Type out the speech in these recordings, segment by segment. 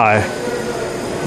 Hi.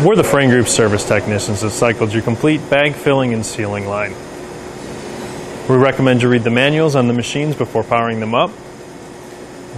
We're the Frain Group service technicians that cycled your complete bag filling and sealing line. We recommend you read the manuals on the machines before powering them up.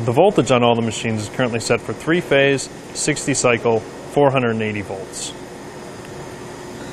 The voltage on all the machines is currently set for three phase, 60 cycle, 480 volts.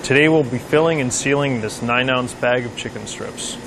Today we'll be filling and sealing this 9 ounce bag of chicken strips.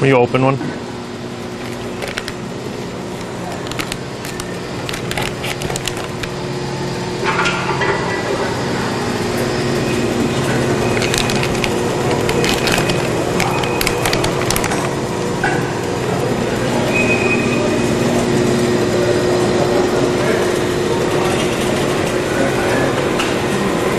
Will you open one?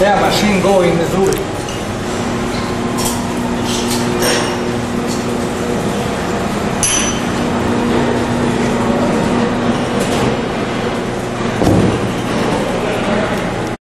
Yeah, machine going through it.